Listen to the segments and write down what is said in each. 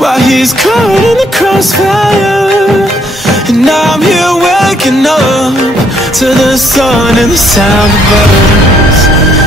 while he's caught in the crossfire. And I'm here waking up to the sun and the sound of birds.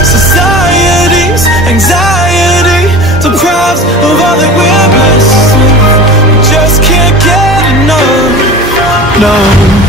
Society's anxiety deprives of all that we're blessed with. We just can't get enough. No.